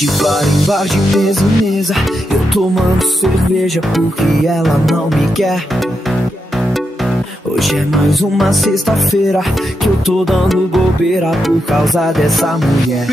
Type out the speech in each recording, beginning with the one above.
De bar em bar, de mesa em mesa. Eu tomando cerveja porque ela não me quer. Hoje é mais uma sexta-feira Que eu tô dando bobeira por causa dessa mulher.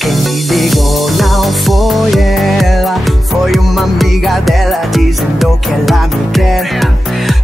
Quem me ligou não foi ela Foi uma amiga dela dizendo que ela me quer.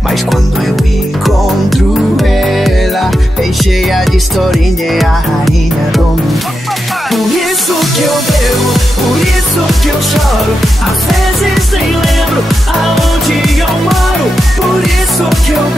Mas quando eu encontro ela Bem cheia de historinha a rainha eu por isso que eu choro. Às vezes nem lembro aonde eu moro Por isso que eu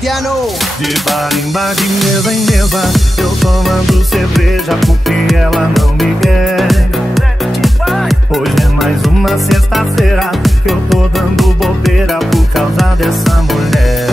De bar em bar, de mesa em mesa, eu tomando cerveja porque ela não me quer. Hoje é mais uma sexta-feira que eu tô dando bobeira por causa dessa mulher.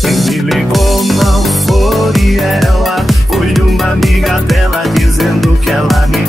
Quem me ligou não foi ela, foi uma amiga dela dizendo que ela me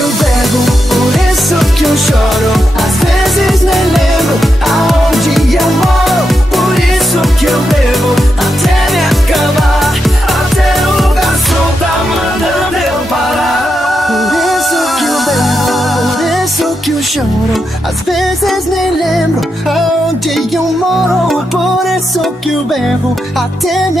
por isso que eu choro. Às vezes nem lembro aonde eu moro. Por isso que eu bebo, até me acabar. Até o garçom tá mandando eu parar. Por isso que eu bebo, por isso que eu choro. Às vezes nem lembro aonde eu moro. Por isso que eu bebo, até me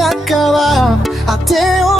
acabar. Até o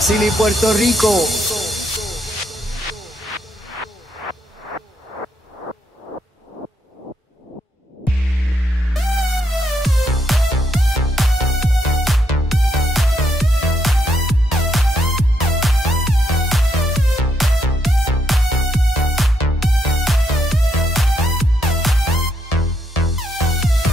Brasil y Puerto Rico.